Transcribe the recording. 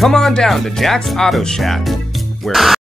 come on down to Jack's Auto Shack, where